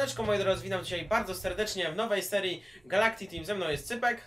Siemaneczko moi drodzy, witam dzisiaj bardzo serdecznie w nowej serii Galactic Team. Ze mną jest Cypek,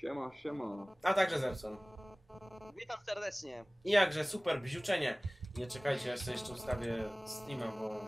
Siema, siema. a także Zepson. Witam serdecznie. I jakże super bziuczenie. Nie czekajcie, ja sobie jeszcze ustawię Steama, bo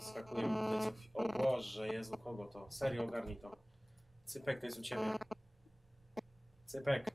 skakuje mi tutaj co chwilę. O Boże, Jezu, kogo to? Serio, ogarnij to. Cypek, to jest u Ciebie. Cypek,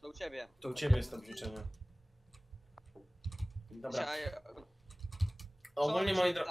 To u ciebie. to u Ciebie jest to bziuczenie. Dobra, Dzisiaj ogólnie moi w drodzy...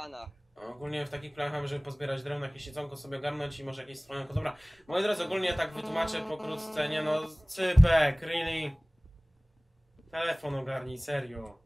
Ogólnie w takich planach mamy, żeby pozbierać drewno, jakieś jedzonko sobie ogarnąć i może jakieś stronko. Dobra, moi drodzy, ogólnie tak wytłumaczę pokrótce, nie no, cypek, really? Telefon ogarnij, serio.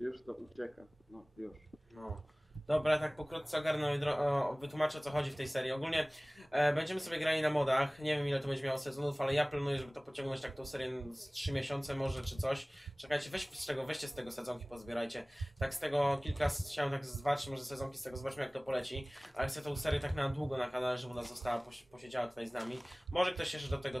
Już to ucieka. No, już. No. Dobra, tak pokrótce ogarnę o, wytłumaczę o co chodzi w tej serii. Ogólnie e, będziemy sobie grali na modach. Nie wiem ile to będzie miało sezonów, ale ja planuję, żeby to pociągnąć tak tą serię z 3 miesiące może czy coś. Czekajcie, weź z czego, weźcie z tego sezonki, pozbierajcie. Tak z tego kilka, chciałem tak z dwa, trzy może sezonki z tego, zobaczmy jak to poleci. Ale chcę tą serię tak na długo na kanale, żeby ona została, posi- posiedziała tutaj z nami. Może ktoś jeszcze do tego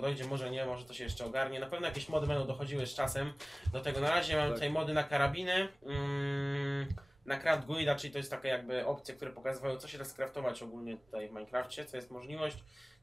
dojdzie, może nie, może to się jeszcze ogarnie. Na pewno jakieś mody będą dochodziły z czasem. Do tego na razie mam Tak. tutaj mody na karabiny. Mm, na craft guida, czyli to jest takie jakby opcje, które pokazywały co się da skraftować ogólnie tutaj w Minecrafcie, co jest możliwość.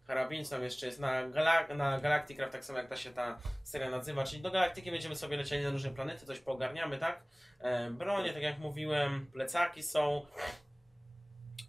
Karabin tam jeszcze jest na, Gala na Galacticraft, tak samo jak ta się ta seria nazywa, czyli do Galaktyki będziemy sobie lecieli na różne planety, coś poogarniamy, tak? E, bronie, tak jak mówiłem, plecaki są.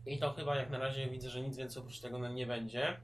I to chyba jak na razie widzę, że nic więcej oprócz tego nie będzie.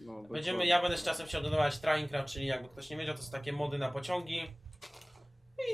No, Będziemy, ja będę z czasem chciał dodawać Traincraft, czyli jakby ktoś nie wiedział, to są takie mody na pociągi.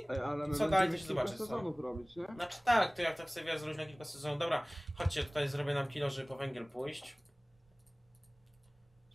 Ej, ale my Co dalej, to się zobaczy, co? sezonów robić, nie? Znaczy tak, to jak tak sobie wiesz, zrobić na kilka sezonów. Dobra, chodźcie, tutaj zrobię nam kilo, żeby po węgiel pójść.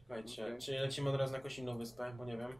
Czekajcie, Okej. czyli lecimy od razu na jakąś inną wyspę, bo nie wiem.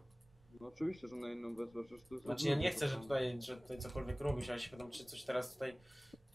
No oczywiście, że na inną wyspę, przecież to jest... Znaczy ja nie chcę, że tutaj, że tutaj cokolwiek robić, ale się pytam, czy coś teraz tutaj,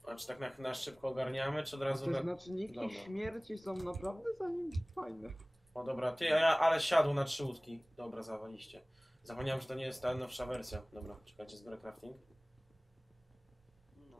a czy tak na, na szybko ogarniamy, czy od razu Te na... znaczniki Dobra. śmierci są naprawdę za nim fajne. O dobra, ty, a ja, ale siadł na trzy łódki. Dobra, zawaliście. Zapomniałem, że to nie jest ta nowsza wersja. Dobra, czekajcie, zbiorę crafting. No.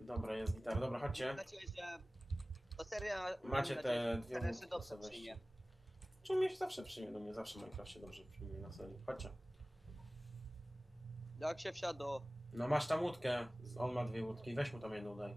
Dobra, jest gitara. Dobra, chodźcie. Mam nadzieję, że to seria... Macie te dwie dobrze sobie przyjmie. Czy mnie się zawsze przyjmie, do mnie zawsze Minecraft się dobrze przyjmie na serii. Chodźcie. Jak się wsiadło No masz tam łódkę, on ma dwie łódki, weź mu tam jedną daj.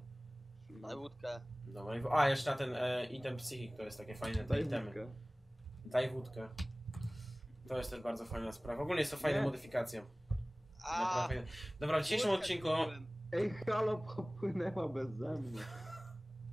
na łódkę, Dobra, i a jeszcze na ten e, item psychic, to jest takie fajne te Daj itemy. wódkę. Daj wódkę. To jest też bardzo fajna sprawa. Ogólnie jest to fajna Nie. modyfikacja. a Naprawdę fajna. Dobra, w dzisiejszym odcinku. Ej, halo, popłynęła beze mnie.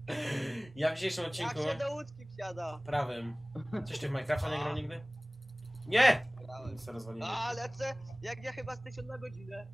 ja w dzisiejszym Jak odcinku się do łódki wsiada? prawym. Coś ty w Minecrafta nie grał nigdy? Nie! Grałem. Se rozwaliłem. A, lecę, jak ja chyba z 1000 na godzinę.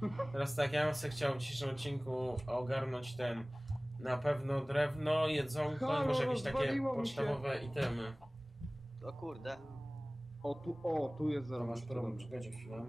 Teraz tak, ja bym sobie chciał w dzisiejszym odcinku ogarnąć ten na pewno drewno, jedzonko i Halo, może jakieś takie rozwaliło mi się. podstawowe itemy. O kurde. O, tu, o, tu jest To zero. masz problem, czekajcie chwilę.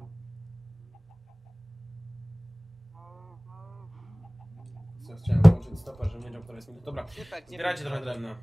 Co, chciałem włączyć stoper, żebym wiedział, która jest minuta. Dobra, nie zbierajcie trochę drewna.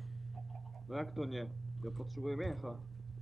No jak to nie? Ja potrzebuję mięcha.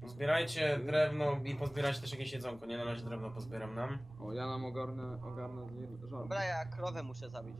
Zbierajcie drewno i pozbierajcie też jakieś jedzonko. Nie na razie drewno pozbieram nam. O, ja nam ogarnę, ogarnę z nim żart. Dobra, ja krowę muszę zabić.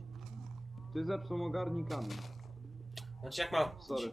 Ty zepsuł ogarnij kamień. Znaczy jak ma... Sorry.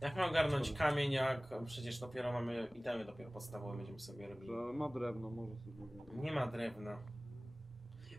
Jak ma ogarnąć kamień, jak przecież dopiero mamy itemy dopiero podstawowe będziemy sobie robili. Że ma drewno, może sobie. Nie ma drewna.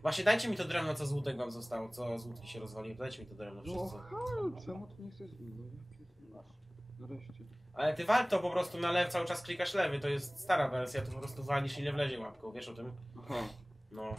Właśnie dajcie mi to drewno, co z łódek wam zostało, co z łódki się rozwaliło. Dajcie mi to drewno No wszyscy. halo, czemu ty nie chcesz? No ja pierdolę. Nareszcie. Ale ty wal to po prostu na lew, cały czas klikasz lewy, to jest stara wersja, tu po prostu walisz ile wlezie łapką, wiesz o tym? Aha. No.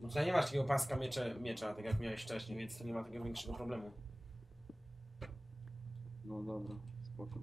No tutaj nie masz takiego paska miecze, miecza, tak jak miałeś wcześniej, więc to nie ma takiego większego problemu. No dobra, spoko.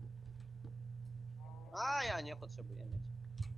A, ja nie potrzebuję mieć.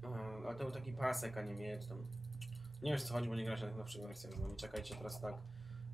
A, Ale to był taki pasek, a nie miecz tam. Nie wiem co chodzi, bo nie grasz na tych nowszych wersjach z nami. Czekajcie, teraz tak.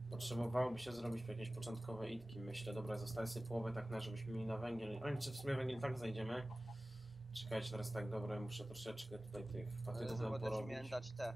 Potrzebowałoby się zrobić jakieś początkowe itki, myślę. Dobra, zostaje sobie połowę tak na, żebyśmy mieli na węgiel. Ale czy w sumie węgiel tak zajdziemy? Czekajcie, teraz tak, dobra, muszę troszeczkę tutaj tych Ale patyków nam będę ci porobić. miałem dać te.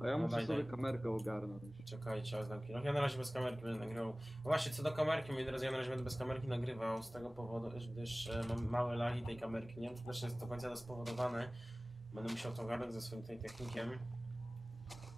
A ja No muszę daj, sobie daj. kamerkę ogarnąć. Czekajcie, aż dam kilo. Ja na razie bez kamerki będę nagrywał. No właśnie, co do kamerki, moi drodzy, ja na razie będę bez kamerki nagrywał z tego powodu, gdyż e, mam małe lagi tej kamerki. Nie wiem, czy też jest do końca to spowodowane. Będę musiał to ogarnąć ze swoim tutaj technikiem.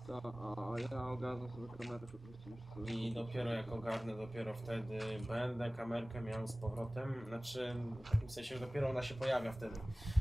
Ta, a, a ja ogarnę sobie kamerkę, po prostu muszę sobie I kupić. dopiero jak ogarnę, dopiero wtedy będę kamerkę miał z powrotem. Znaczy, w takim sensie, że dopiero ona się pojawia wtedy.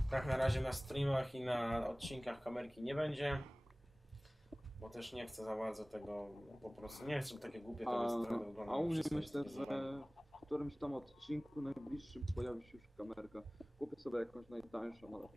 Tak na razie na streamach i na odcinkach kamerki nie będzie. Bo też nie chcę za bardzo tego, no, po prostu nie chcę, żeby takie głupie A, to strony wyglądały. a u mnie myślę, że w którymś tam odcinku najbliższym pojawi się już kamerka. Kupię sobie jakąś najtańszą, ale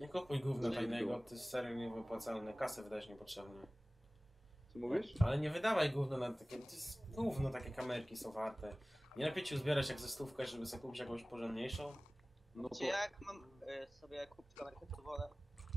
Nie kupuj gówna Nie tajnego, było. jest serio niewypłacalne, kasę wydajesz niepotrzebnie. co mówisz? Ale nie wydawaj gówno na takie, to jest gówno takie kamerki są warte. Nie lepiej ci uzbierać jak ze stówkę, żeby sobie kupić jakąś porządniejszą? No to Czy jak mam y, sobie kupić kamerkę, to wolę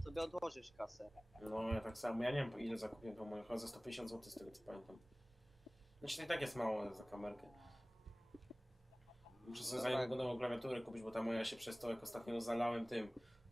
sobie odłożysz kasę. No ja tak samo, ja nie wiem ile zakupiłem tą moją, chyba za 150 zł z tego co pamiętam. Znaczy to i tak jest mało za kamerkę. Muszę sobie zanim tak. nową klawiaturę kupić, bo ta moja się przez to jak ostatnio zalałem tym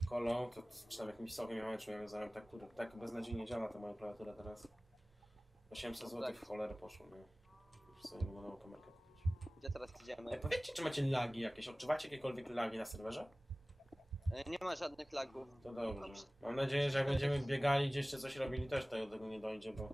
kolą, to czy tam jakimś sokiem ja czy ja zalałem tak, kurde, tak beznadziejnie działa ta moja klawiatura teraz. 800 zł Tak. w cholerę poszło, no. Muszę sobie nową kamerkę kupić. Gdzie teraz idziemy? Ej, powiedzcie, czy macie lagi jakieś? Odczuwacie jakiekolwiek lagi na serwerze? Y, Nie ma żadnych lagów. To dobrze. Mam nadzieję, że jak będziemy biegali gdzieś czy coś robili, też tutaj do tego nie dojdzie, bo...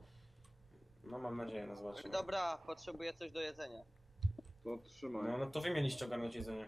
No mam nadzieję, no zobaczymy. Dobra, potrzebuję coś do jedzenia. to trzymaj. No, no to wy mieliście ogarnąć jedzenie.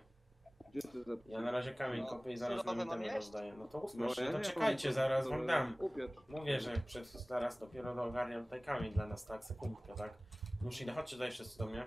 Gdzie ty zepsuł? Ja na razie kamień No, kopię i zaraz surowe mam itemy jeść? rozdaję. No to No, się, ja to nie czekajcie, mam, zaraz wam dam. Upiecz. Mówię, że przed, zaraz dopiero ogarniam tutaj kamień dla nas, tak? Sekundkę, tak? Już idę, chodźcie tutaj wszyscy do mnie.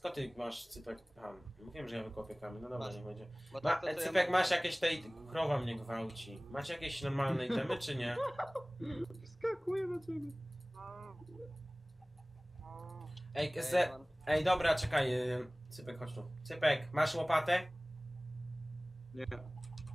Skąd ty masz cypek? Aha, mówiłem, że ja wykopię kamień, no dobra, Masz. niech będzie. Bo Ma, tak to, to ja cypek, mam- masz jakieś tej... Krowa mnie gwałci. Macie jakieś normalne itemy, czy nie? Skakuję na ciebie. Ej, Ej, ze... mam- Ej, dobra, czekaj, yy, Cypek, chodź tu. Cypek, masz łopatę? Nie.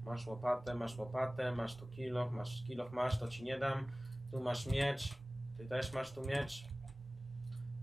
Masz łopatę, masz łopatę, masz tu kilo, masz kilo, masz, to ci nie dam. Tu masz miecz, ty też masz tu miecz.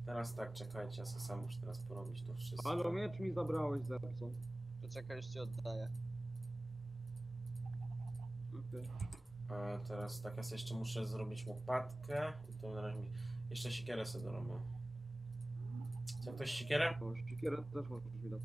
Teraz tak, czekajcie, ja sobie sam muszę teraz porobić to wszystko. Ale miecz mi zabrałeś Zepson. Poczekaj, już ci oddaję. Okej. A teraz tak, ja sobie jeszcze muszę zrobić łopatkę. I to na razie mi... Jeszcze siekierę sobie dorobię. Chce ktoś siekierę? O, siekierę też możesz mi dać.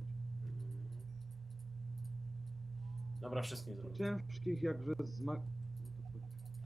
Dobra, wszystkim Po zrobię. ciężkich jakże zmag...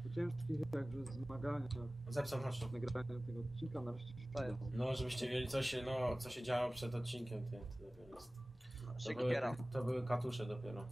Po ciężkich jakże zmaganiach Zepson, chodź tu. nagrania tego odcinka nareszcie To jest. przydało. No, żebyście wiedzieli, co się, no, co się działo przed odcinkiem. Ty, ty dopiero jest. To były, to były katusze dopiero.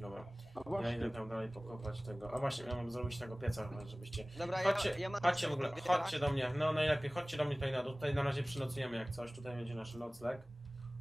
Dobra, A ja właśnie, idę tam dalej pokopać tego. A właśnie, ja mam zrobić tego pieca, żebyście... Dobra, Chodźcie, ja, ja mam chodźcie w ogóle, chodźcie do mnie. No najlepiej, chodźcie do mnie tutaj na dół. Tutaj na razie przynocujemy jak coś. Tutaj będzie nasz nocleg.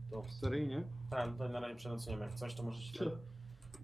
Tu. seryjnie? Tak, tutaj na razie przynocujemy jak coś, to możecie... tutaj-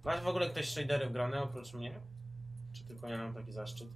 Masz w ogóle ktoś shadery wgrane oprócz mnie? Czy tylko ja mam taki zaszczyt?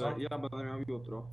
Co? ja będę miał jutro.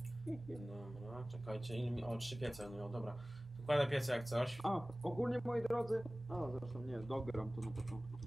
Dobra, czekajcie. Ile mi... O, trzy piece, no dobra. Dokładam piece jak coś. A, ogólnie moi drodzy... A, zresztą nie, dogram to na początku.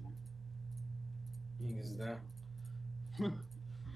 XD.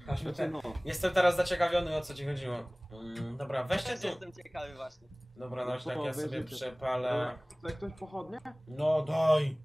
Aż mi Znaczy ten... no, Jestem teraz zaciekawiony o co ci chodziło. Mm, dobra, weźcie Też tu. jestem ciekawy właśnie. Dobra, no No tak ja sobie weźmiecie. przepalę. chce ktoś pochodnie? No daj!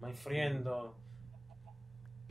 My friendo.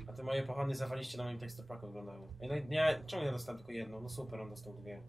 A te moje pochody zawaliście na moim teksturpaku wyglądają. Ej, no i nie, czemu ja dostałem tylko jedną? No super, on dostał dwie.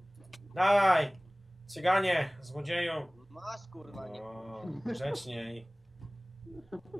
Daj! Cyganie! Złodzieju! Masz kurwa, nie, No, grzeczniej.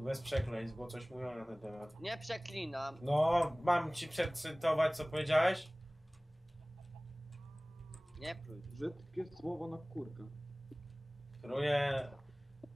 Bez przekleństw, było coś mówione na ten temat. nie przeklinam. No, mam ci przecytować co powiedziałeś? Nie pluj. Brzydkie słowo na kurkę. Kieruję...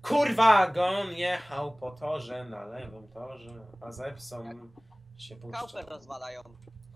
Kurwa! Gon jechał po torze, na lewym torze, a Zepson się puszcza. Chałupę rozwalają.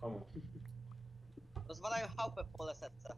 Komu? Rozwalają chałupę w pole setce.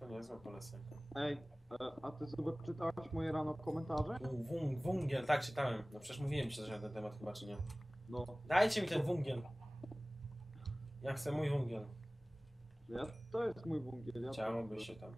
To niezłe polesenka. Ej, e, a ty sobie czytałeś moje rano komentarze? U, wung, wungiel, tak czytałem. No przecież mówiłem ci coś na ten temat chyba, czy nie? No, Dajcie mi ten wungiel. Ja chcę mój wungiel. ja, to jest mój wungiel. Ja Chciałoby się tam.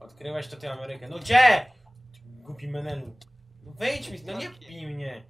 Odkryłeś to ty Amerykę. No gdzie? Ty Głupi menelu. No wyjdź mi, no nie pij mnie.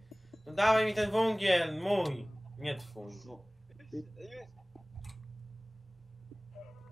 No dawaj mi ten wungiel, mój. Nie twój.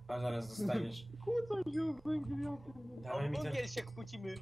A zaraz dostaniesz. Kłócą się o węgiel, ja pierdolę. Dawaj mi ten... Węgiel się kłócimy.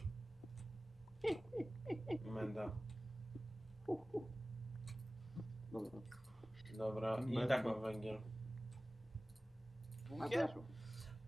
Menda. Dobra. Dobra, i tak mam węgiel.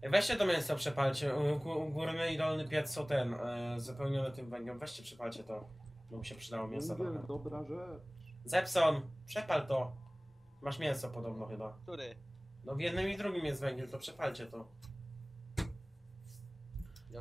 Ej, Weźcie to mięso, przepalcie. U- Górny i dolny piec są ten, e, zapełnione tym węglem. Weźcie, przepalcie to. Bo mi się przydało mięso Węgiel, trochę. dobra rzecz. Zepson, przepal to. Masz mięso podobno chyba. Który? No w jednym i drugim jest węgiel, to przepalcie to.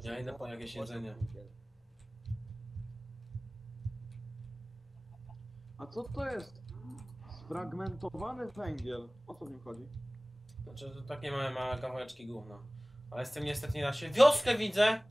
Ja idę po jakieś jedzenie. A co to jest? Sfragmentowany węgiel. O co w nim chodzi? Znaczy, to takie małe, małe kawałeczki gówna. Ale tym niestety nie da się. Wioskę widzę!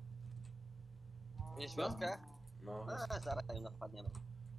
Widzisz wioskę? No. A, zaraz ją napadniemy.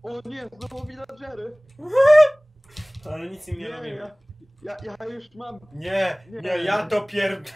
O nie, znowu villagery! Ale nic im nie Nie, robimy. ja, ja, ja już mam, Nie, Nie. nie, ja to pierd...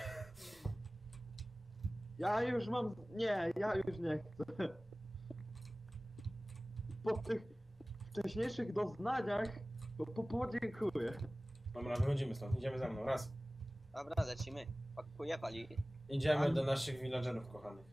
ja już mam, nie, ja już nie chcę. Po tych wcześniejszych doznaniach, to po, podziękuję. Dobra, wychodzimy stąd, idziemy za mną, raz. Dobra, lecimy. Pakuję pali. Idziemy do naszych villagerów kochanych.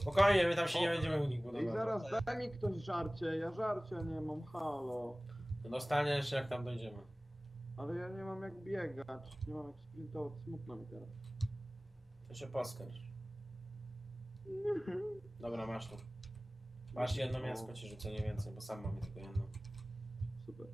Spokojnie, my tam się nie będziemy u nich I budować. zaraz daj mi ktoś żarcie, ja żarcia nie mam, halo. Dostaniesz jak tam dojdziemy. Ale ja nie mam jak biegać, nie mam jak sprintować, smutno mi teraz. To się poskarż. Dobra, masz tu. Masz jedno mięsko, ci rzucę nie więcej, bo sam mam tylko jedno. Super.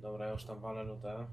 Dobra, ja już tam walę lutę.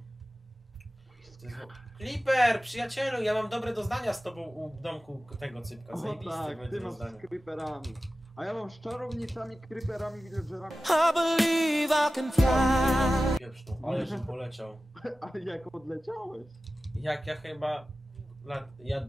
Clipper, przyjacielu, ja mam dobre doznania z tobą u domku tego cypka. O Zajebiste tak, będzie ty masz doznanie. z creeperami. A ja mam z czarownicami, creeperami, villagerami. I believe I can fly. Pieprzną, ale żebym poleciał. Ale jak odleciałeś? Jak ja chyba... Lat... Ja...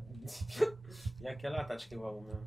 Jak ja latać chyba umiem.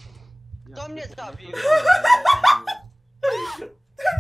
Jak To ty mnie zabił.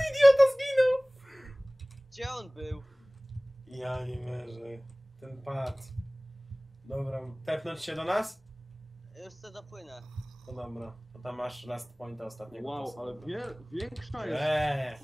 Idiota zginął! Gdzie on był? Ja nie wierzę. Ten pad. Dobra, tepnąć się do nas? Już se dopłynę. To dobra. To tam masz last pointa ostatniego. Wow, czasu. ale wie, większa jest. Eee,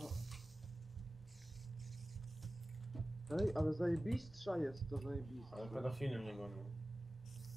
Ej, ale zajebistsza jest to zajebistsza. ale pedofilem nie gonią.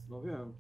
No wiem.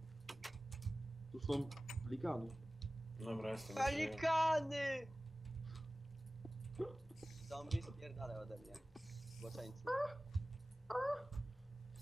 Tu są ligany. Dobra, jestem. Pelikany! Zombie spierdalaj ode mnie. Złoczyńcy.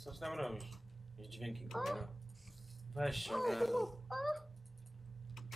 Co ty tam robisz? Jakieś dźwięki kurwa. Weź się, ogarnij.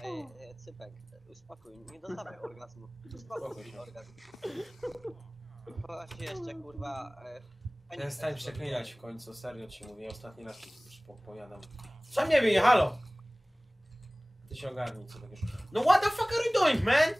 Ej, e, cypek, uspokój, nie dostawaj orgazmu. Uspokój Spokój się się. orgazm. Chodź jeszcze kurwa. E, Przestań też przeklinać w końcu, serio ci mówię, ostatni raz ci już powiadam. Co mnie bije, halo? Ty się ogarnij, co tak już. No what the fuck are you doing, man?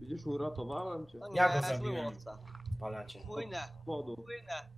Widzisz, uratowałem cię. No Ja go nie, zabiłem. zły łowca. Palacie. Płynę, Wodu. płynę.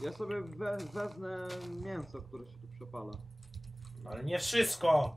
Ja sobie we, wezmę mięso, które się tu przepala. No ale nie wszystko!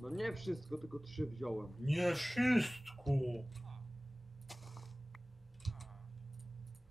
No nie wszystko, tylko trzy wziąłem. Nie wszystko!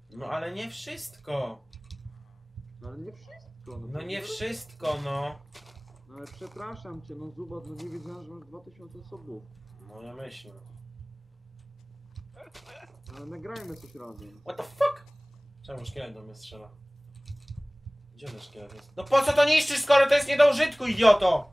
No ale nie wszystko! No ale nie wszystko. No to nie wszystko, no. No ale przepraszam cię, no Zubat, no nie wiedziałem, że masz 2000 subów. No ja myślę. Ale nagrajmy coś razem. What the fuck? Czemu szkielet do mnie strzela? Gdzie ten szkielet jest? No po co to niszczysz, skoro to jest nie do użytku, idioto?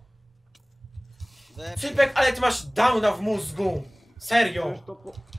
Cypek, ale ty masz downa w mózgu! Serio!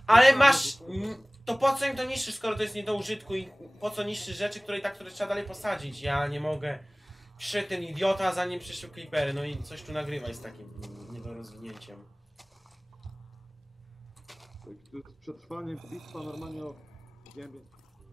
Ale masz... To po co im to niszczysz, skoro to jest nie do użytku i po co niszczysz rzeczy, które i tak, które trzeba dalej posadzić? Ja nie mogę. Przy ten idiota, zanim przyszły klipery, no i coś tu nagrywaj z takim niedorozwinięciem. To jest przetrwanie bitwa normalnie o ziemię.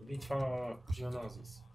Bitwa Geonosis.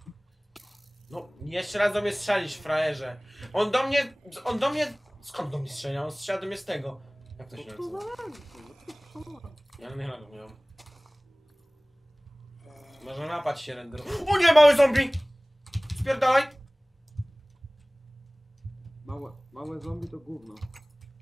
No, jeszcze raz do mnie strzelisz, frajerze. On do mnie, on do mnie, skąd do mnie strzela? On strzela do mnie z tego. Jak to się No nazywa? no? Ja nie go miałem. Może napać się render. O nie, mały zombie! Spierdalaj! Małe, małe zombie to gówno.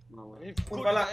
Małe. Kurwa, la-.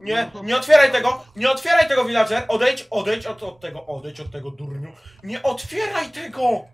Nie, nie otwieraj tego! Nie otwieraj tego, villager! Odejdź, odejdź od, od tego, odejdź od tego, durniu! Nie otwieraj tego!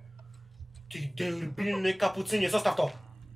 Ty debilny kapucynie, zostaw to!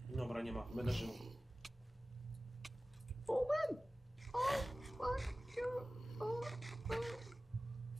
Dobra, nie ma, będę żył.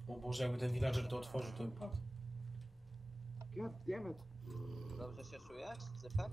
O Boże, jakby ten villager to otworzył, to bym padł. God damn it. Dobrze się czujesz, cypek?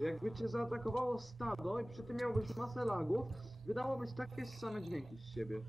Jakby cię zaatakowało stado i przy tym miałbyś masę lagów, wydałobyś takie same dźwięki z siebie.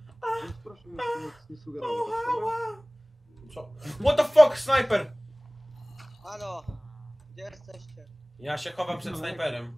Więc proszę mi nic nie sugerować. Co? What the fuck, sniper! Halo, gdzie jesteście? Ja się chowam przed snajperem.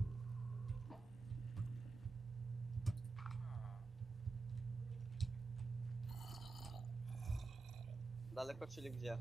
Daleko, czyli gdzie?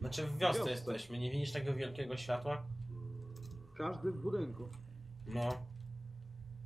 Znaczy w wiosce jesteśmy, nie widzisz tego wielkiego światła? Każdy w budynku. No.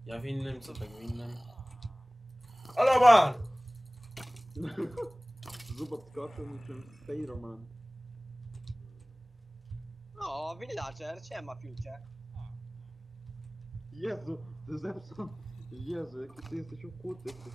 Ja w innym, co tak w innym? Alaban! Zubot skoczył niczym Spider-Man. No, villager, siema fiucie. Jezu, ty zepsuł. Jezu, jaki ty jesteś okuty. Ty.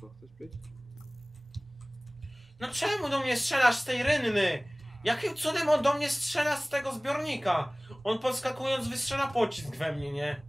Co, chcesz pić? No czemu do mnie strzelasz z tej rynny? Jakim cudem on do mnie strzela z tego zbiornika? On podskakując wystrzela pocisk we mnie, nie?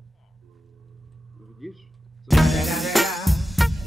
Widzisz?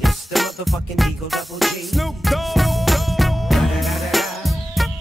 It's the motherfucking Eagle Double G. Snoop Dogg.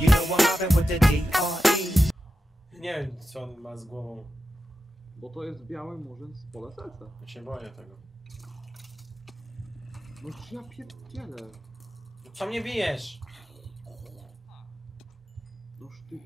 You know I'm mobbing with the D.R.E. Nie wiem co on ma z głową. Bo to jest biały murzyn z Polesesa. Ja się boję tego. No czy ja pierdzielę. No co mnie bijesz? Noż ty...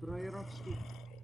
Dobra,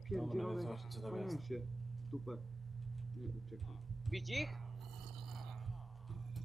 Pierdzielony. no co, co tam jest? Się. w Dupę. Nie, uciekaj. Bić ich?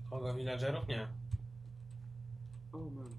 Kogo villagerów? Nie. O man.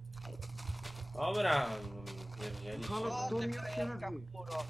Dobra, pierdzieli. Halo, O, to ty nie krajerka, otwierasz. kuro.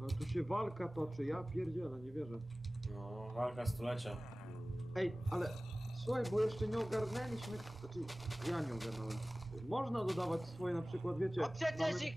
Ale tu się walka toczy, ja pierdzielę, nie wierzę. No, walka stulecia. Ej, ale słuchaj, bo jeszcze nie ogarnęliśmy, znaczy ja nie ogarnąłem. Można dodawać swoje na przykład, wiecie, No przecież mamy, ich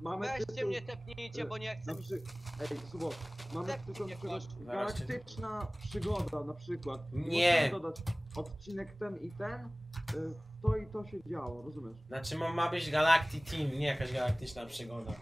mamy weźcie tytuł, mnie tepnijcie, bo nie chcę na mi przy... Ej, Subo, mamy Tak, tytuł nie galaktyczna przygoda na przykład. Nie. Dodać odcinek ten i ten, y, to i to się działo, rozumiesz? Znaczy ma, ma być Galactic Team, nie jakaś galaktyczna przygoda.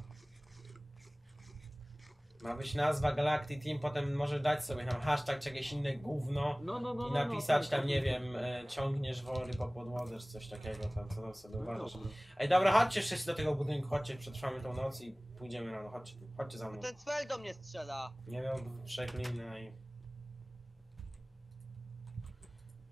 Ma być nazwa Galactic Team, potem może dać sobie tam hashtag czy jakieś inne gówno No, no, no, i no, napisać no, tam, tak, nie tak, wiem, e, ciągniesz wory po podłodze czy coś takiego, tam co tam sobie No, uważasz. dobra. Ej dobra, chodźcie wszyscy do tego budynku, chodźcie, przetrwamy tą noc i pójdziemy rano, chodźcie chodźcie za mną. Ten cwel do mnie strzela. Nie wiem, przeklinaj.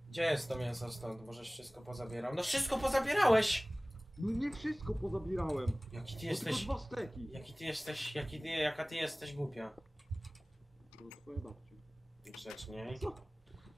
Gdzie jest to mięso stąd? Możeś wszystko pozabierał. No wszystko pozabierałeś! No nie wszystko pozabierałem, Jaki ty bo jesteś... tylko dwa steki. Jaki ty jesteś, jaki ty, jaka ty jesteś głupia. To twoja babcia. Grzeczniej. Co?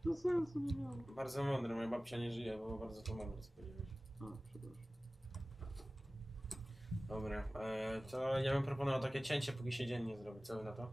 To sensu nie miało. Bardzo mądry, moja babcia nie żyje, było bardzo to mądre co powiedziałeś. A, przepraszam. Dobra, e, to ja bym proponował takie cięcie, póki się dzień nie zrobi. Co wy na to?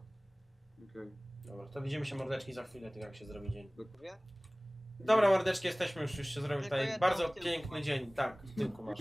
Okej. Dobra, to widzimy się mordeczki za chwilę, tylko jak się zrobi dzień. Mówię? Dobra, mordeczki, jesteśmy już, już się zrobił Tylko tutaj jedno bardzo w tyłku piękny masz. dzień. Tak, w tyłku masz.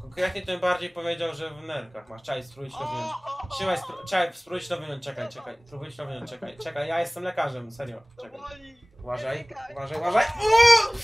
Konkretnie tym bardziej powiedział, że w nerkach masz. Czaj, spróbuj to wyjąć. Trzymaj, spró- czaj, spróbuj to wyjąć, czekaj, czekaj. Spróbuj to wyjąć, czekaj, czekaj, ja jestem lekarzem, serio. To Czekaj. boli. Uważaj, uważaj, uważaj. Uuu!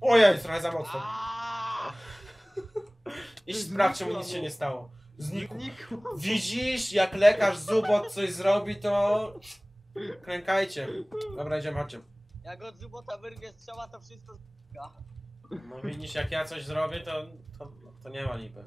Ojej, trochę za mocno. Aaaa! Idź sprawdź, czy mu nic się nie stało. Znikł. Znikło. Widzisz, jak lekarz Zubot coś zrobi, to... Klękajcie. Dobra, idziemy, chodźcie. Jak od zubota wyrwie strzała, to wszystko znika. No widzisz, jak ja coś zrobię, to, to, to nie ma lipy.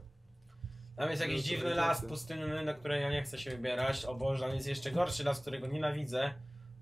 Tam jest jakiś No dziwny las tak. pustynny, na który ja nie chcę się wybierać. O Boże, tam jest jeszcze gorszy las, którego nienawidzę.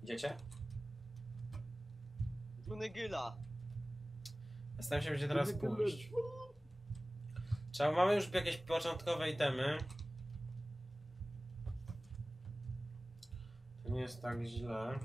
Idziecie? Dunygyla. Zastanawiam się, gdzie teraz pójść. Trzeba, mamy już jakieś początkowe itemy. To nie jest tak źle.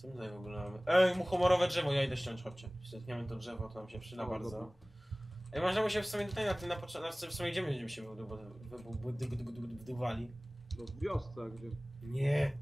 Co my tutaj w ogóle mamy? Ej, muchomorowe drzewo, ja idę ściąć, chodźcie. Ściągniemy to drzewo, to nam się przyda Dobra, bardzo. dobra. Ej, można by się w sumie tutaj na tym na początku, w sumie gdzie będziemy się wybu- wybu- wybu- wybu- wydywali? No w wiosce, gdzie? Nie!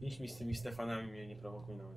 Idź mi z tymi Stefanami, mnie nie prowokuj nawet.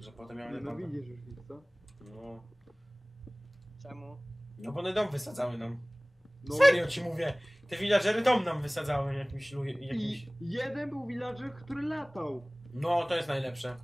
Że potem ja będę pamiętał. Nienawidzisz już ich, co? No. Czemu? No bo one dom wysadzały nam. No. Serio ci mówię! Te villagery dom nam wysadzały jakimś lu... jakimś... I jeden był villager, który latał. No, to jest najlepsze.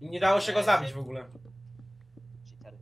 I nie dało się go zabić w ogóle. Cheater.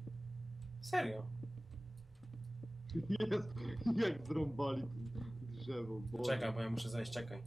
Serio. Jest, jak zrąbali drzewo. Boże. Czekaj, bo ja muszę zejść, czekaj.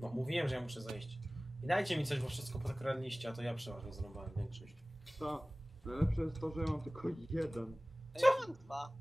No, mówiłem, że ja muszę zejść. I dajcie mi coś, bo wszystko podkradliście, a to ja przeważnie zrobiłem większość. Ta. Najlepsze jest to, że ja mam tylko jeden. Ej, Ja mam dwa.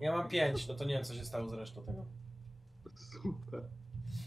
Ja mam pięć, no to nie wiem, co się stało z resztą tego. Super.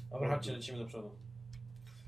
Dobra, chodźcie, lecimy do przodu.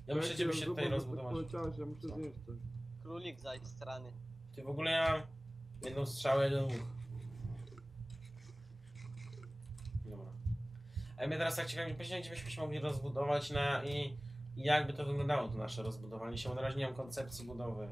Ja myślę, że by się tutaj rozbudować. Ja muszę Co? zjeść coś. Królik za ich strony. Ty w ogóle ja mam jedną strzałę, jeden łuk. Dobra. A mnie teraz tak ciekawi, później gdzie byśmy się mogli rozbudować na i, i jakby to wyglądało to nasze rozbudowanie się, bo na razie nie mam koncepcji budowy.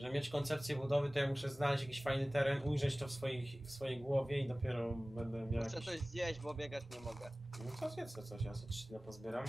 Żeby mieć koncepcję budowy, to ja muszę znaleźć jakiś fajny teren, ujrzeć to w, swoich, w swojej głowie i dopiero będę miał Muszę jakiś... coś zjeść, bo biegać nie mogę. No to zjedz co coś, ja sobie trzcinę pozbieram.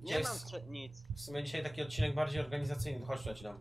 Nie mam trze- nic. W sumie dzisiaj taki odcinek bardziej organizacyjny, to chodź tu ja ci dam.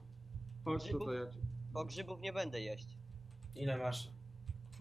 Chodź Grzybu? tutaj, ja ci... Bo grzybów nie będę jeść. Ile masz?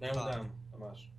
Ja ją Tak. dam, to masz.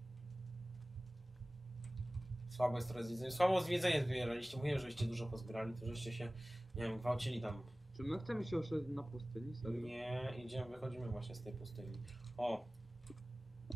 Słabo jest teraz jedzenie. Słabo z jedzenie zbieraliście. Mówiłem, żebyście dużo pozbierali, to żeście się, nie wiem, gwałcili tam. Czy my chcemy się osiedlić na pustyni? Serio? Nie, idziemy, wychodzimy właśnie z tej pustyni. O!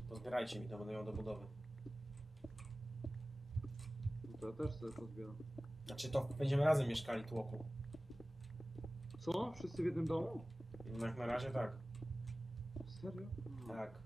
Pozbierajcie mi, to będę miał do budowy. No To ja też sobie pozbieram. Znaczy to będziemy razem mieszkali tłoku. Co? Wszyscy w jednym domu? No Jak na razie tak. Serio? Tak.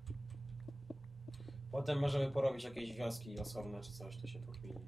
Potem możemy porobić jakieś wioski osobne czy coś, to się pokmini.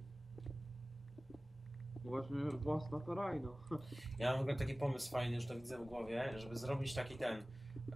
Właśnie własna ferajna. Ja mam w ogóle taki pomysł fajny, już to widzę w głowie, żeby zrobić taki ten,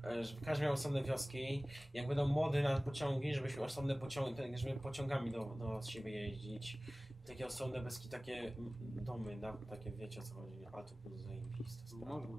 e, żeby każdy miał osobne wioski, jak będą mody na pociągi, żebyśmy osobne pociągi, tak, żeby pociągami do, do siebie jeździć. Takie osobne bezki, takie domy, na, takie wiecie o co chodzi? Ale to było zajebiste sprawa. można.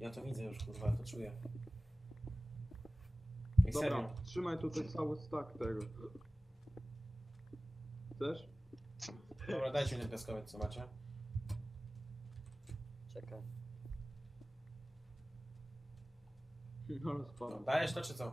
Ja to widzę już, kurwa, ja to czuję. I Dobra, serio. trzymaj tutaj cały stack tego. Chcesz? Dobra, dajcie mi ten piaskowiec, co macie. Czekaj. No spada. Dajesz to czy co?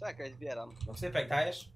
Czekaj, zbieram. No wsypek, dajesz?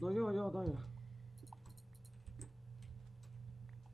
No jo, jo, daję.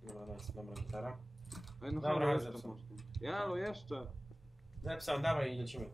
Dobra, daj, dobra, gitara. Ej, no Dobra, halo, jeszcze zepsuł. masz. Ja, no jeszcze. Zepsam, dawaj i lecimy.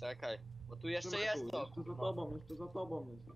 Czekaj. Bo tu jeszcze Trzymaj jest to. Jeszcze za tobą, jeszcze za tobą jest.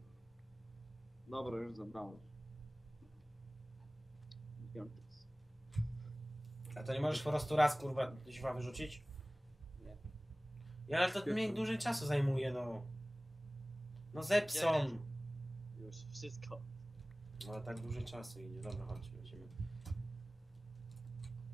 Dobra, już zabrałeś. A to nie możesz po prostu raz kurwa ziwa wyrzucić? Nie. Ja, ale to mniej dłużej czasu zajmuje, no. No zepsą. Nie, Już, wszystko. No ale tak dłużej czasu idzie. Dobra, chodź, lecimy.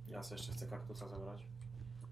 Ja sobie jeszcze chcę kaktusa zabrać.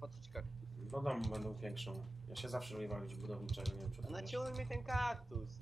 Po czekaj. Do domu będą większą. Ja się zawsze lubię bawić w budowniczego, nie wiem czy to wiesz. naciął mi ten kaktus.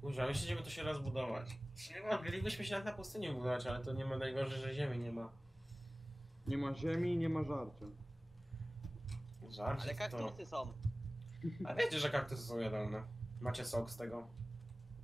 Kurwa, my siedzimy tu się rozbudować. Nie moglibyśmy się nawet na pustyni budować, ale to nie ma najgorzej, że ziemi nie ma. Nie ma ziemi, nie ma żarcia. Żart Ale to... kaktusy są. A wiecie, że kaktusy są jadalne. Macie sok z tego.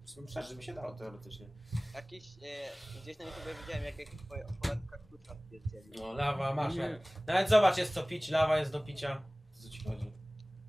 W sumie Przecież by się dało teoretycznie. Jakiś, e, gdzieś na YouTube widziałem jak jakiś opowiadł kaktusa pierdzieli. No, lawa masz. Nie. Nawet zobacz, jest co pić, lawa jest do picia. Co ci chodzi?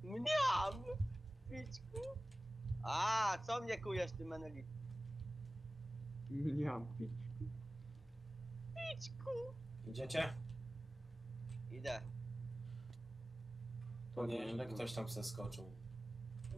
Mniam! Piczku. A, co mnie kujesz ty Meneli? Nie mam pić. Piczku. Idziecie? Idę. To nie, że ktoś tam se skoczył.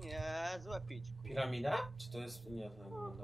Nie, złe piczku. Piramida? Czy to jest... Nie, to z daleka.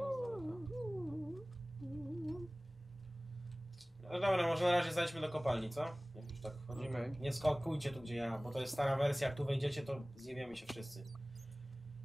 No dobra, może na razie zajdźmy do kopalni, co? Jak już tak chodzimy. Okej. Nie skakujcie tu, gdzie ja, bo to jest stara wersja. Jak tu wejdziecie, to zjebiemy się wszyscy.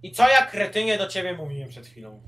I co ja, kretynie, do ciebie mówiłem przed chwilą?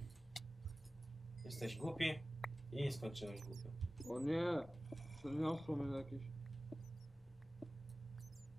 Jesteś głupi i skończyłeś głupio. O nie! Przeniosło mnie jakieś...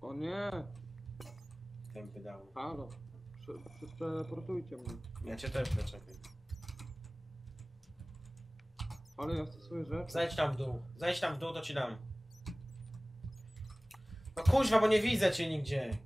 O nie! Tępy dał. Halo. Prze prze przeteleportujcie mnie. Ja cię też czekaj. Ale ja chcę swoje rzeczy. Zejdź tam w dół. Zejdź tam w dół, to ci dam. No kuźwa, bo nie widzę cię nigdzie.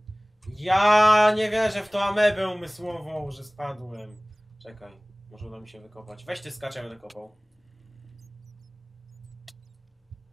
Ja nie wierzę w tą amebę umysłową, że spadłem. Czekaj, może uda mi się wykopać. Weź ty skacz, ja będę kopał.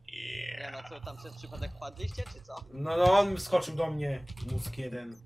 Nie no co, tam przez przypadek wpadliście czy co? No, no on skoczył do mnie. Mózg jeden.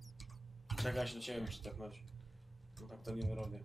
Czekaj, się do ciebie muszę tepnąć. No tak to nie wyrobię.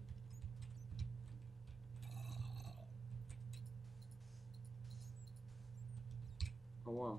Ała.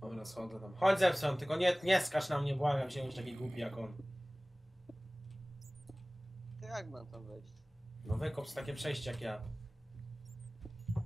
Dobra, schodzę tam. Chodź Zepson, tylko nie, nie skacz na mnie, błagam się, już taki głupi jak on. To jak mam tam wejść? No wykop z takie przejście jak ja.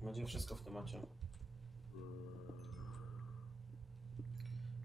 Będzie wszystko w temacie.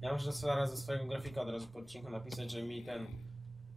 Ja muszę zaraz ze swojego grafika od razu po odcinku napisać, że mi ten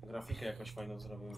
grafikę jakoś fajną zrobił.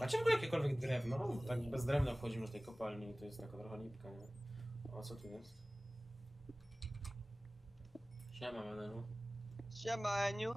Macie w ogóle jakiekolwiek drewno? No, tak bez drewna wchodzimy do tej kopalni i to jest taka trochę lipka, nie? O, co tu jest? Siema, Menelu. Siema Eniu.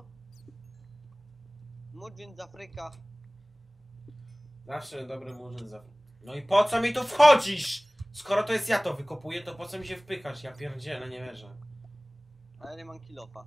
Mudzin z Afryka. Zawsze dobry murzyn za... No i po co mi tu wchodzisz? Skoro to jest ja to wykopuję, to po co mi się wpychasz? Ja pierdzielę, nie wierzę. A ja nie mam kilofa.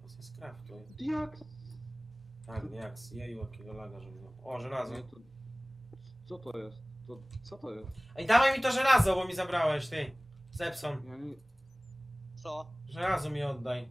To jest Skraftuj. Jak? Tak, jak, jeju, jakiego laga, żeby... O, żelazo. Nie, to... Co to jest? To... Co to jest? Ej, dawaj mi to żelazo, bo mi zabrałeś, ty. Zepson. Ja nie... Co? Żelazo mi oddaj.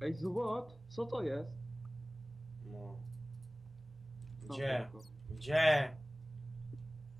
Ej, zobacz! Co to jest? No. No, Gdzie? tylko. Gdzie?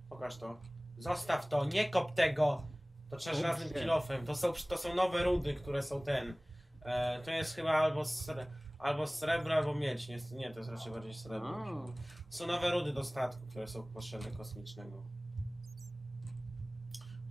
Pokaż to. Zostaw to, nie kop tego! To trzeba żelaznym kilofem. To są, to są nowe rudy, które są ten. E, to jest chyba albo, sre, albo srebro, albo miedź. Nie, nie, to jest raczej bardziej srebro. Są nowe rudy do statku, które są potrzebne kosmicznego.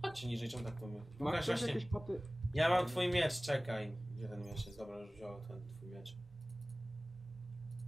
Chodźcie niżej, czemu tak powiem? Pokaż właśnie. jakieś paty... Ja mam twój miecz, czekaj. Gdzie ten miecz jest? Dobra, już wziąłem ten twój miecz.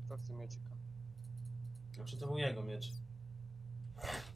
To chce mieczyka. Znaczy to był jego miecz.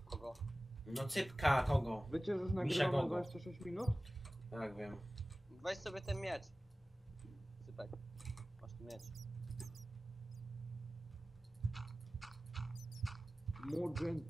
Kogo? No cypka, kogo? Wiecie, że już Misia nagrywamy Gogo. 26 minut? Tak wiem. Weź sobie ten miecz. Sypek. Masz tu miecz. Murzyn.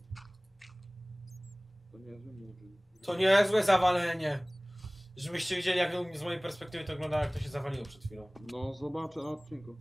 To niezły Murzyn. To niezłe zawalenie. Żebyście widzieli, jak z mojej perspektywy to wyglądało, jak to się zawaliło przed chwilą. No, zobaczę na odcinku.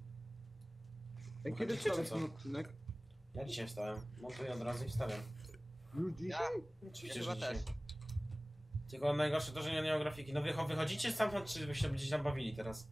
Ej, kiedy Chodzicie, czy co? ten odcinek? Ja dzisiaj wstałem. Montuję od razu i wstawiam. Już dzisiaj? Oczywiście, Ja że chyba dzisiaj. też. Tylko najgorsze to, że nie miał grafiki. No wy wychodzicie stamtąd, czy byście gdzieś tam bawili teraz?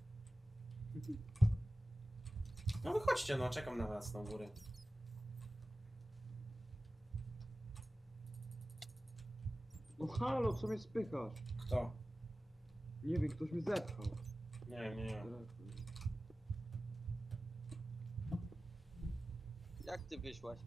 No wychodźcie, no, czekam na was, na góry. No halo, co mnie spychasz? Kto? Nie wiem, ktoś mnie zepchał. Nie wiem, nie wiem. Jak ty wyszłaś?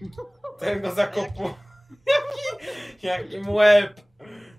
Ten go zakopu. Jaki, jaki łeb.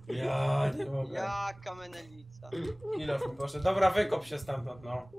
Ja nie mogę. Jaka menelica. Mi poszedł. Dobra, wykop się stamtąd, no.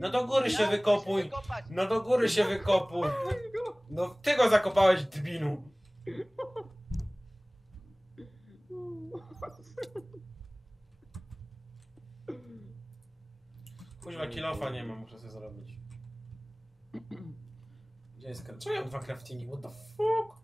No do góry się wykopuj. No do góry się wykopuj. No ty go zakopałeś, dbinu. Kuźwa, kilofa nie ma, muszę sobie zrobić. Kra- Czemu ja mam dwa craftingi? What the fuck?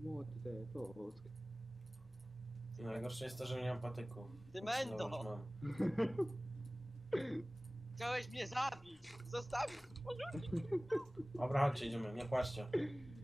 What the fuck? No, najgorsze jest to, że nie mam patyku. Ty No, już mendo! mam. Chciałeś mnie zabić! Zostawić! Dobra, chodźcie, idziemy, nie płaczcie.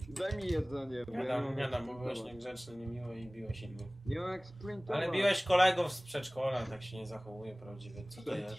Daj mi jedzenie. bo Nie ja dam, mam nie dam, bo byłeś niegrzeczny, niemiły i biłeś innych. Nie mam jak sprintować. Ale biłeś kolegów z przedszkola, tak się nie zachowuje prawdziwie. Co to jest?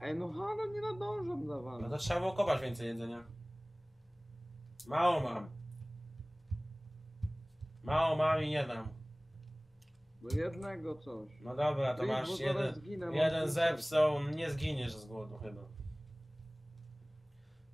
Ej, no halo, nie nadążam za No wami. to trzeba było kopać więcej jedzenia. Mało mam. Mało mam i nie dam. Do jednego coś. No dobra, to Wyjdź, masz zaraz jeden, zginę, mam jeden zepsuł, nie zginiesz z głodu chyba.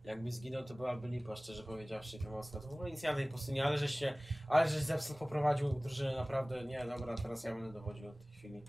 Jakby zginął, to byłaby lipa, szczerze powiedziawszy, pomocna. To w ogóle nic ja tej pustyni, ale żeś się, ale żeś zepsuł poprowadził drużynę naprawdę, nie, dobra, teraz ja będę dowodził od tej chwili.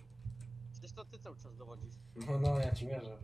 Przecież to ty cały czas dowodzisz. No, no, ja ci wierzę.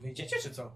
Wyjdziecie czy co?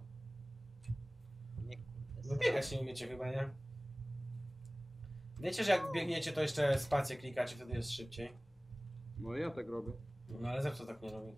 Wybiegać nie umiecie chyba, nie? Wiecie, że jak biegniecie, to jeszcze spację klikacie, wtedy jest szybciej. No ja tak robię. No ale Zepso tak nie robi.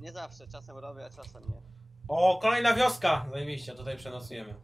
Nie zawsze, czasem robię, a czasem nie. O, kolejna wioska! Zajebiście, tutaj przenocujemy.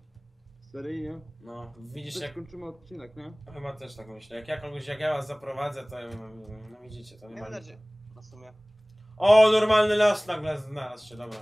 Seryjnie? No, widzisz Też jak... kończymy odcinek, nie? Chyba też tak myślę. Jak ja kogoś, jak ja was zaprowadzę, to no widzicie, to nie Nie ma nic. No w sumie. O, normalny las nagle znalazł się, dobra.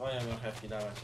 Moje marchewki dawać.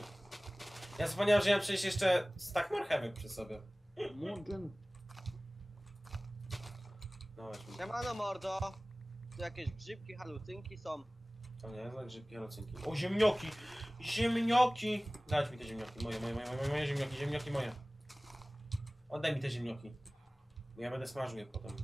Ja zapomniałem, że ja przecież jeszcze stak marchewek przy sobie. Murzyn. No weźmy. Siemano mordo! Tu jakieś grzybki, halucynki są. To nie, za grzybki, halocynki. O, ziemnioki! Ziemnioki! Dać mi te ziemnioki, moje, moje, moje, moje, moje ziemnioki, ziemnioki moje. Oddaj mi te ziemnioki. Ja będę smażył je potem.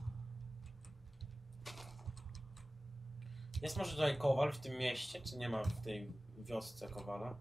Jest może tutaj kowal w tym mieście, czy nie ma w tej wiosce kowala?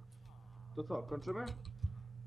To co, kończymy?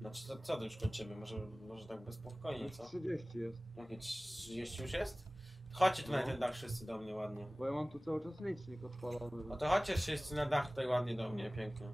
Znaczy, co, co to już kończymy? Może, może tak bezspokojnie, co? 30 jest. Jakie 30 już jest? Chodźcie tu na No. ten dach wszyscy do mnie ładnie. Bo ja mam tu cały czas licznik odpalony. No to chodźcie wszyscy na dach tutaj ładnie do mnie, pięknie.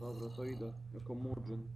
Dobra, to idę. Jako Murzyn.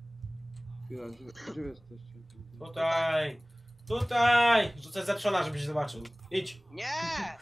Chwila, gdzie, gdzie wy jesteście? Tutaj! Tutaj! Rzucę zepszona, żebyś zobaczył. Idź! Nie!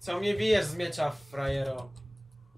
Co mnie bijesz z miecza, frajero?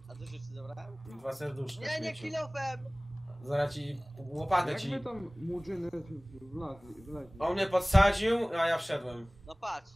A dużo ci zabrałem? Dwa serduszka Nie, nie kilofem! Zaraz ci łopatę Jak ci... my tam w- wlazli, wleźli? On mnie podsadził, a ja wszedłem. No patrz.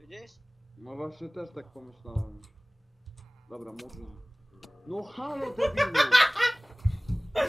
Widzisz? No właśnie też tak pomyślałem. Dobra, może. No halo debilu!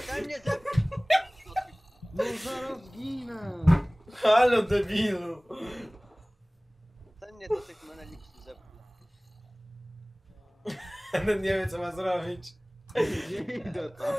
Ten mnie. No zaraz ginę! Halo debilu! Mnie do tych meneliksów zepchnął. Ten nie wie co ma zrobić. Nie idę tam.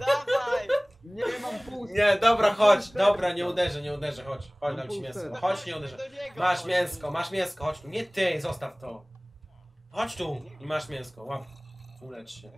Dawaj! Nie mam pust. Nie, dobra, chodź, dobra, nie uderzę, nie uderzę, chodź. Chodź, dam ci mięsko. Chodź, nie uderzę. Do niego Masz chodź. mięsko, masz mięsko, chodź tu. Nie ty, zostaw to. Chodź tu i masz mięsko, łap. Ulecz się.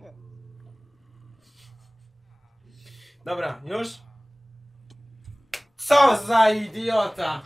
Dobra, już? Co za idiota!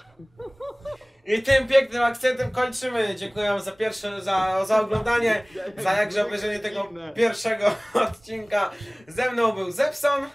I tym pięknym akcentem kończymy. Dziękuję za pierwsze, za, za oglądanie, za jakże obejrzenie tego pierwszego odcinka. Ze mną był Zepson,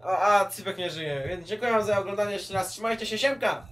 a, a Cypek nie żyje, więc dziękuję za oglądanie jeszcze raz. Trzymajcie się, siemka!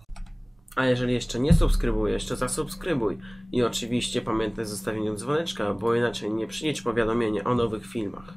A jeżeli jeszcze nie subskrybujesz, to zasubskrybuj. I oczywiście pamiętaj o zostawieniu dzwoneczka, bo inaczej nie przyjdzie powiadomienie o nowych filmach.